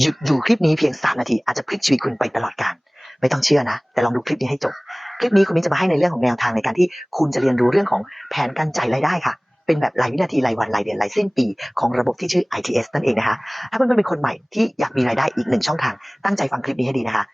หยุดดูคลิปนี้เพียง 3 นาที อาจจะพลิกชีวิตคุณไปตลอดกาลไม่ต้องเชื่อนะ แต่ลองดูคลิปนี้ให้จบ คลิปนี้คุณมิ้นจะมาให้ในเรื่องของแนวทางในการที่คุณจะเรียนรู้เรื่องของแผนการจ่ายรายได้ค่ะ เป็นแบบรายวินาทีรายวันรายเดือนรายสิ้นปีของระบบที่ชื่อ ITS นั่นเองนะคะ ถ้าเพื่อนๆเป็นคนใหม่ที่อยากมีรายได้อีกหนึ่งช่องทาง ตั้งใจฟังคลิปนี้ให้ดีนะคะ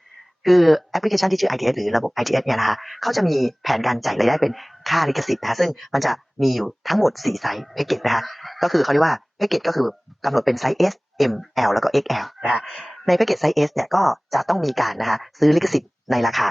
คือแอปพลิเคชันที่ชื่อ ITS หรือระบบ ITS เนี่ยนะคะเขาจะมีแผนการจ่ายรายได้เป็นค่าลิขสิทธิ์นะคะซึ่งมันจะมีอยู่ทั้งหมด4ไซส์แพ็กเกจนะคะ ก็คือเขาเรียกว่าแพ็กเกจก็คือกำหนดเป็นไซส์ S M L แล้วก็ XL นะคะในแพ็กเกจไซส์ S เนี่ยก็จะต้องมีการนะคะซื้อลิขสิทธิ์ในราคา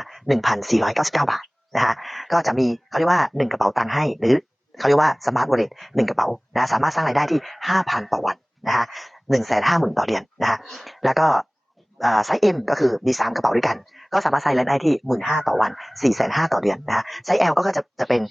1,499 บาทนะคะก็จะมีเขาเรียกว่า 1 กระเป๋าตังค์ให้ หรือเขาเรียกว่าสมาร์ทวอลเล็ตหนึ่งกระเป๋านะสามารถสร้างรายได้ที่ 5,000 ต่อวันนะคะหนึ่งแสนห้าหมื่นต่อเดือนนะคะแล้วก็ไซส์ M ก็คือมี3กระเป๋าด้วยกัน ก็สามารถใช้รายได้ที่ 1 5ื่นต่อวัน4ี่แสนห้าต่อเดือนนะฮะไซส์ L ก็จะจะเป็น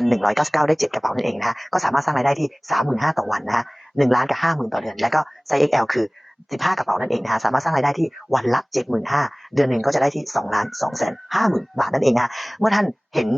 8,199 ได้ 7 กระเป๋านั่นเองนะฮะก็สามารถสร้างรายได้ที่ 35,000 ต่อวันนะฮะ 1ล้านกับ50,000 ต่อเดือน แล้วก็ไซส์ XL คือ 15 กระเป๋านั่นเองนะฮะสามารถสร้างรายได้ที่วันละ 75,000 เดือนหนึ่งก็จะได้ที่2ล้าน2แสน50,000 บาทนั่นเองนะฮะเมื่อท่าน เห็น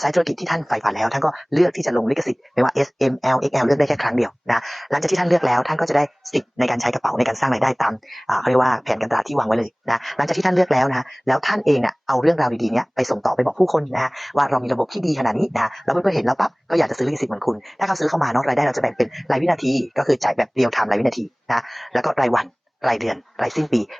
ไซต์ธุรกิจที่ท่านใฝ่ฝันแล้ว ท่านก็เลือกที่จะลงลิขสิทธิ์ไม่ว่า S M L X L เลือกได้แค่ครั้งเดียวนะหลังจากที่ท่านเลือกแล้วท่านก็จะได้สิทธิ์ในการใช้กระเป๋าในการสร้างรายได้ตามเขาเรียกว่าแผนการตลาดที่วางไว้เลยนะหลังจากที่ท่านเลือกแล้วนะแล้วท่านเองเนี่ยเอาเรื่องราวดีๆเนี้ยไปส่งต่อไปบอกผู้คนนะว่าเรามีระบบที่ดีขนาดนี้นะแล้วเพื่อนๆเห็นแล้วปั๊บก็อยากจะซื้อลิขสิทธิ์เหมือนคุณ ถ้าเขาซื้อเข้ามาเนาะรายได้เราจะแบ่งเป็นรายวินาที ก็คือจ่ายแบบเรียลไทม์รายวินาทีนะแล้วก็รายวันรายเดือนรายสิ้นปี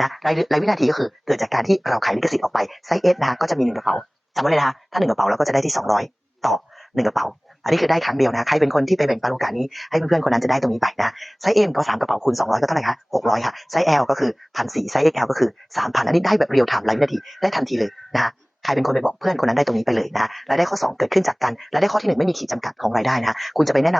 นะรายรายวินาทีก็คือเกิดจากการที่เราขายลิขสิทธิ์ออกไปไซส์เอสนะก็จะมีหนึ่งกระเป๋า จำไว้เลยนะฮะถ้าหนึ่งกระเป๋าเราก็จะได้ที่ 200 ต่อหนึ่งกระเป๋า อันนี้คือได้ครั้งเดียวนะใครเป็นคนที่ไปแบ่งปันโอกาสนี้ให้เพื่อนๆคนนั้นจะได้ตรงนี้ไปนะไซส์เอ็มก็สามกระเป๋าคูณ200 ก็เท่าไหร่คะ600 ค่ะไซส์ L ก็คือพันสี่ไซส์ XL ก็คือ3,000อันนี้ได้แบบเรียลไทม์รายวินาทีได้ทันทีเลยนะฮะใครเป็นคนไปบอกเพื่อนคนนั้นได้ตรงนี้ไปเลยนะรายได้ข้อ 2 เกิดขึ้นจากการรายได้ข้อที่หนึ่งไม่มีขีดจำกัดของรายได้นะคุณจะไปแนะน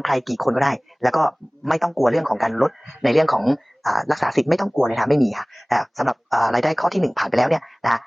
ำใครกี่คนก็ได้ แล้วก็ไม่ต้องกลัวเรื่องของการลดในเรื่องของอรักษาสิทธิ์ไม่ต้องกลัวเลยนะไม่มีค่ะสำหรับรายได้ข้อที่หนึ่งผ่านไปแล้วเนี่ยนะ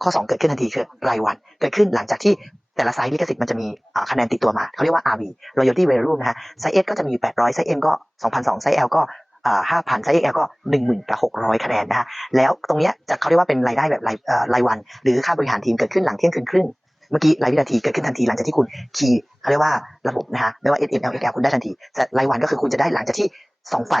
ข้อ 2 เกิดขึ้นทันทีคือรายวัน เกิดขึ้นหลังจากที่แต่ละไซส์ลิขสิทธิ์มันจะมีอ่าคะแนนติดตัวมา เขาเรียกว่า RV Royalty Value นะฮะไซส์ S ก็จะมี 800 ไซส์ M ก็ 2,200 ไซส์ L ก็อ่า5,000ไซส์ XL ก็10,000กับ600คะแนนนะฮะแล้วตรงเนี้ยจะเขาเรียกว่าเป็นรายได้แบบรายรายวัน หรือค่าบริหารทีมเกิดขึ้นหลังเที่ยงคืนครึ่งเมื่อกี้รายวินาทีเกิดขึ้นทันทีหลังจากที่คุณคีย์เขาเรียกว่าระบบนะฮะไม่ว่า S M L X L คุณได้ทันทีแต่รายวันก็คือคุณจะได้หลังจากที่สองฝ่า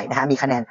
ยนะฮะมีคะแนน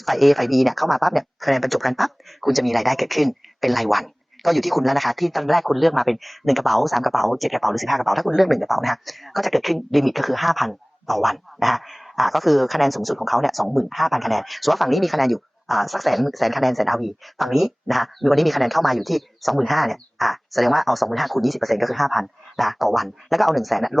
ฝ่าย A ฝ่าย B เนี่ยเข้ามาปั๊บเนี่ยคะแนนบรรจบกันปั๊บคุณจะมีรายได้เกิดขึ้นเป็นรายวัน ก็อยู่ที่คุณแล้วนะคะที่ตอนแรกคุณเลือกมาเป็นหนึ่งกระเป๋าสามกระเป๋าเจ็ดกระเป๋าหรือสิบห้ากระเป๋าถ้าคุณเลือกหนึ่งกระเป๋านะฮะก็จะเกิดขึ้นลิมิตก็คือห้าพันต่อวันนะฮะอ่าก็คือคะแนนสูงสุดของเขาเนี่ยสองหมื่นห้าพันคะแนนส่วนว่าฝั่งนี้มีคะแนนอยู่อ่าสักแสนแสนคะแนนแสนอาวีฝั่งนี้นะฮะมีวันนี้มีคะแนนเข้ามาอยู่ที่สองหมื่นห้าเนี่ยอ่าแสดงว่าเอาสองหมื่นห้าคูณยี่สิบเปอร์เซ็นต์ก็คือห้าพันนะต่อวันแล้วก็เอาหนึ่งแสนล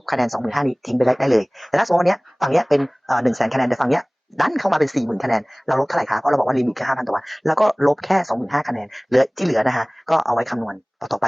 บคะแนนสองหมื่นห้านี้ทิ้งไปได้เลย แต่ถ้าสมมติวันเนี้ยฝั่งเนี้ยเป็นอ่อหนึ่งแสนคะแนนแต่ฝั่งเนี้ย ดันเข้ามาเป็นสี่หมื่นคะแนน เราลบเท่าไหร่คะเพราะเราบอกว่าลิมิตแค่ห้าพันต่อวัน แล้วก็ลบแค่สองหมื่นห้าคะแนนเหลือที่เหลือนะฮะก็เอาไว้คำนวณต่อต่อไป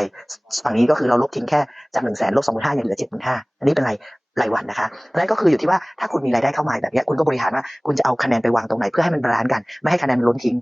ฝั่งนี้ก็คือเราลบทิ้งแค่จากหนึ่งแสนลบสองหมื่นห้ายังเหลือเจ็ดหมื่นห้าอันนี้เป็นไรรายวันนะคะเพราะฉะนั้นก็คืออยู่ที่ว่าถ้าคุณมีรายได้เข้ามาแบบนี้คุณก็บริหารว่าคุณจะเอาคะแนนไปวางตรงไหนเพื่อให้มันบาลานซ์กัน ไม่ให้คะแนนมันล้นทิ้ง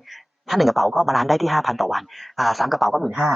ถ้าหนึ่งกระเป๋าก็บาลานซ์ได้ที่ห้าพันต่อวันอ่าสามกระเป๋าก็หมื่นห้า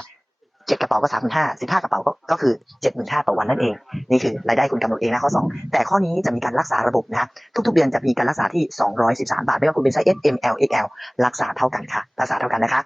เจ็ดกระเป๋าก็สามหมื่นห้าสิบห้ากระเป๋าก็ก็คือเจ็ดหมื่นห้าต่อวันนั่นเอง นี่คือรายได้คุณกำหนดเองนะข้อ2แต่ข้อนี้จะมีการรักษาระบบนะฮะทุกๆเดือนจะมีการรักษาที่213บสามบาทไม่ว่าคุณเป็นไซส์ S M L X L รักษาเท่ากันค่ะ รักษาเท่ากันนะคะ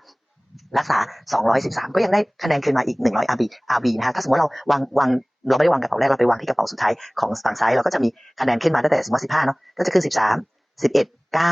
รักษา 213 ก็ยังได้คะแนนคืนมาอีก 100 RB RB นะฮะ ถ้าสมมติเราวางวางเราไม่ได้วางกระเป๋าแรก เราไปวางที่กระเป๋าสุดท้ายของฝั่งซ้าย เราก็จะมีคะแนนขึ้นมาตั้งแต่สมมติ15 เนาะ ก็จะขึ้น 13 11 9 7อ่า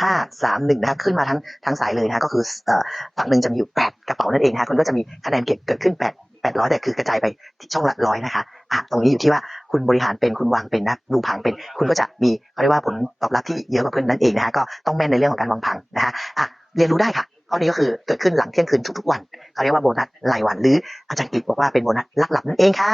ห้าสามหนึ่งนะฮะขึ้นมาทั้งทั้งสายเลยนะฮะก็คือเอ่อฝั่งหนึ่งจะมีอยู่แปดกระเป๋านั่นเองนะฮะคุณก็จะมีคะแนนเก็บเกิดขึ้นแปดแปดร้อยแต่คือกระจายไปที่ช่องละร้อยนะคะอะตรงนี้อยู่ที่ว่าคุณบริหารเป็นคุณวางเป็นนะดูผังเป็น คุณก็จะมีเขาเรียกว่าผลตอบรับที่เยอะกว่าเพื่อนนั่นเองนะฮะก็ต้องแม่นในเรื่องของการวางผังนะฮะอะเรียนรู้ได้ค่ะข้อนี้ก็คือเกิดขึ้นหลังเที่ยงคืนทุกๆวันเขาเรียกว่าโบนัสรายวันหรืออาจารย์กฤษบอกว่าเป็นโบนัสลักหลับนั่นเองค่ะ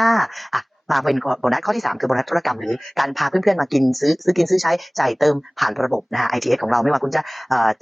อะ มาเป็นโบนัสข้อที่ 3 คือโบนัสธุรกรรมหรือการพาเพื่อนๆมากินซื้อซื้อกินซื้อใช้จ่ายเติมผ่านระบบนะฮะ ITS ของเราไม่ว่าคุณจะ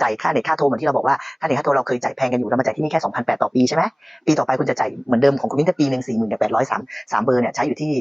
จ่ายค่าเน็ตค่าโทรเหมือนที่เราบอกว่าค่าเน็ตค่าโทรเราเคยจ่ายแพงกันอยู่เรามาจ่ายที่นี่แค่2,800ต่อปีใช่ไหมปีต่อไปคุณจะจ่ายเหมือนเดิมของคุณมิ้นท์ปีหนึ่งสี่หมื่นกับแปดร้อยสามสามเบอร์เนี่ยใช้อยู่ที่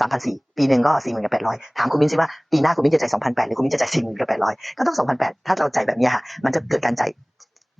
สามพันสี่ปีหนึ่งก็สี่หมื่นกับแปดร้อยถามคุณมิ้นท์สิว่าปีหน้าคุณมิ้นท์จะจ่ายสองพันแปดหรือคุณมิ้นท์จะจ่ายสี่หมื่นกับแปดร้อยก็ต้องสองพันแปดถ้าเราจ่ายแบบเนี้ยค่ะมันจะเกิดการจ่าย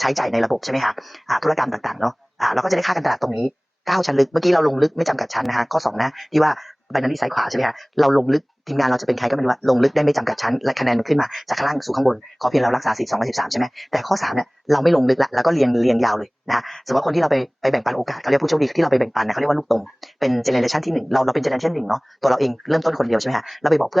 ใช้จ่ายในระบบใช่ไหมคะอ่าธุรกรรมต่างๆเนาะอ่าเราก็จะได้ค่าการตลาดตรงนี้ ก้าวชั้นลึก เมื่อกี้เราลงลึกไม่จำกัดชั้นนะฮะข้อสองนะที่ว่าใบนันที่ซ้ายขวาใช่ไหมฮะเราลงลึกทีมงานเราจะเป็นใครก็ไม่รู้ว่าลงลึกได้ไม่จำกัดชั้นและคะแนนมันขึ้นมาจากข้างล่างสู่ข้างบน ขอเพียงเรารักษาสิทธิ์สองร้อยสิบสามใช่ไหมแต่ข้อสามเนี่ยเราไม่ลงลึกละแล้วก็เรียงเรียงยาวเลยนะสมมติว่าคนที่เราไปไปแบ่งปันโอกาสเขาเรียกผู้โชคดีที่เราไปแบ่งปันนี่ยเขาเรียกว่าลูกตรงเป็นเจเนเรชันที่หนึ่งเราเราเป็นเจเนเรชันหนึ่งเนาะตัวเราเองเริ่มต้นคนเดียวใช่ไหมฮะเราไปบอกเพื่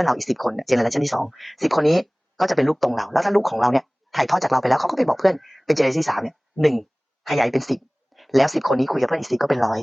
อนเราอีกสิบคนเจเนเรชันที่สองสิบคนนี้ก็จะเป็นลูกตรงเราแล้วถ้าลูกของเราเนี่ยถ่ายทอดจากเราไปแล้วเขาก็ไปบอกเพื่อนเป็นเจเนอเรชันที่สามเนี่ยหนึ่งขยายเป็นสิบ แล้วสิบคนนี้คุยกับเพื่อนอีกสิบก็เป็นร้อย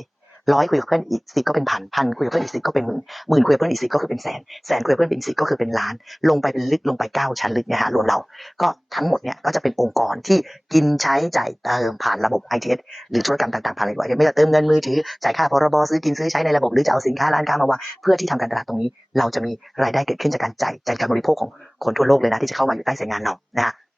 ร้อยคุยกับเพื่อนอีกสิบก็เป็นพันพันคุยกับเพื่อนอีกสิบก็เป็นหมื่นหมื่นคุยกับเพื่อนอีกสิบก็คือเป็นแสนแสนคุยกับเพื่อนเป็นสิบก็คือเป็นล้าน ลงไปเป็นลึกลงไปเก้าชั้นลึกเนี่ยฮะรวมเรา ก็ทั้งหมดเนี่ยก็จะเป็นองค์กรที่กินใช้จ่ายเติมผ่านระบบ ITS หรือธุรกรรมต่างๆผ่านระบบ ITS ไม่ว่าเติมเงินมือถือจ่ายค่าพรบซื้อกินซื้อใช้ในระบบหรือจะเอาสินค้าร้านค้ามาวางเพื่อที่ทำการตลาดตรงนี้ เราจะมีรายได้เกิดขึ้นจากการจ่ายจากการบริโภคของคนทั่วโลกเลยนะที่จะเข้ามาอยู่ใต้สายงานเรานะฮะ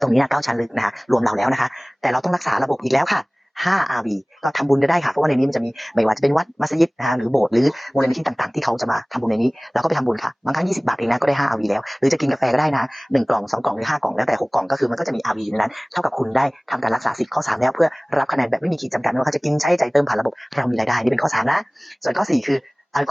ตรงนี้นะเก้าชั้นลึกนะฮะรวมเราแล้วนะคะ แต่เราต้องรักษาระบบอีกแล้วค่ะ 5 RV ก็ทำบุญก็ได้ค่ะ เพราะว่าในนี้มันจะมีไม่ว่าจะเป็นวัดมัสยิดนะฮะหรือโบสถ์หรือมูลนิธิต่างๆที่เขาจะมาทำบุญในนี้เราก็ไปทำบุญค่ะบางครั้ง 20 บาทเองนะก็ได้5 RV แล้ว หรือจะกินกาแฟก็ได้นะหนึ่งกล่องสองกล่องหรือห้ากล่องแล้วแต่หกล่องก็คือมันก็จะมี RV อยู่ในนั้นเท่ากับคุณได้ทำการรักษาสิทธิ์ข้อ 3 แล้วเพื่อรับคะแนนแบบไม่มีขีดจำกัดไม่ว่าเขาจะกินใช้ใจเติมผ่านระบบเรามีรายได้นี่เป็นข้อ3นะส่วนข้อ4คือ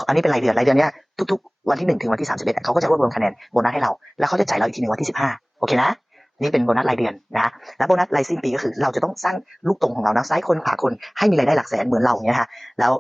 อันนี้เป็นรายเดือนรายเดือนเนี้ยทุกๆ วันที่ 1 ถึงวันที่31เขาก็จะรวบรวมคะแนนโบนัสให้เรา แล้วเขาจะจ่ายเราอีกทีหนึ่งวันที่ 15 โอเคนะ นี่เป็นโบนัสรายเดือนนะและโบนัสรายสิ้นปีก็คือ เราจะต้องสร้างลูกตรงของเรานะซ้ายคนขวาคนให้มีรายได้หลักแสนเหมือนเราเงี้ยฮะแล้ว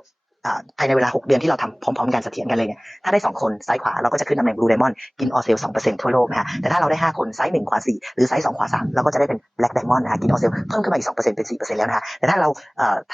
ภายในเวลา 6 เดือนที่เราทำพร้อมๆกันเสถียรกันเลยเนี่ยถ้าได้ 2 คนซ้ายขวาเราก็จะขึ้นตำแหน่ง Blue Diamond กินออเซล2%ทั่วโลกนะฮะแต่ถ้าเราได้ 5 คนซ้าย1ขวา4หรือซ้าย2ขวา3เราก็จะได้เป็น Black Diamond นะฮะกินออเซลเพิ่มขึ้นมาอีก2%เป็น4%แล้วนะฮะแต่ถ้าเรา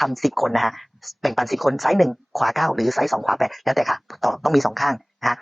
ทำ10คนนะฮะแบ่งปัน10คนซ้าย1ขวา9หรือซ้าย2ขวา8แล้วแต่ค่ะต่อต้องมี2ข้างนะฮะ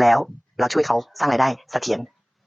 แล้วเราช่วยเขาสร้างรายได้เสถียร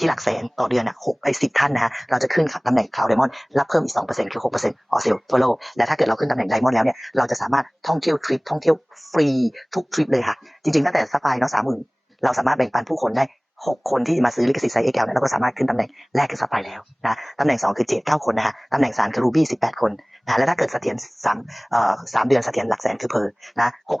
ที่หลักแสนต่อเดือนอะหกไอ้สิบท่านนะฮะเราจะขึ้นตำแหน่งคลาวไดมอนด์รับเพิ่มอีกสองเปอร์เซ็นต์คือหกเปอร์เซ็นต์ออเซลทั่วโลกและถ้าเกิดเราขึ้นตำแหน่งไดมอนด์แล้วเนี่ยเราจะสามารถท่องเที่ยวทริปท่องเที่ยวฟรีทุกทริปเลยค่ะจริงๆตั้งแต่ซัพพลายเนาะสามหมื่นเราสามารถแบ่งปันผู้คนได้หกคนที่มาซื้อลิขสิทธิ์ไซส์เอ็กแเนี่ยเราก็สามารถขึ้นตำแหน่งแรกคือซัพพลายแล้วนะตำแหน่งสองคือเจ็ดเก้าคนนะฮะตำแหน่งสามคือรูบี้สิบแปดคนนะและถ้าเกิดเสถียรสามเอ่อสามเดือนเสถียรหลักแสนคือเพอนะหก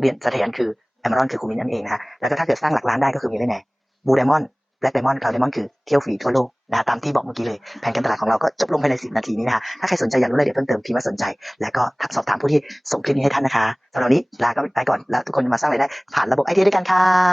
เดือนเสถียรคือแอมรอนคือคูมินนั่นเองนะฮะแล้วก็ถ้าเกิดสร้างหลักล้านได้ก็คือมีได้แน่บูไดมอน แบล็กไดมอนด์คลาวไดมอนด์คือเที่ยวฟรีทั่วโลกนะฮะตามที่บอกเมื่อกี้เลยแผนการตลาดของเราก็จบลงภายใน 10 นาทีนี้นะคะถ้าใครสนใจอยากรู้รายละเอียดเพิ่มเติมพิมพ์ว่าสนใจ แล้วก็ทักสอบถามผู้ที่ส่งคลิปนี้ให้ท่านนะคะสำหรับวันนี้ลาก็ไปก่อนแล้วทุกคนมาสร้างรายได้ผ่านระบบไอทีด้วยกันค่ะ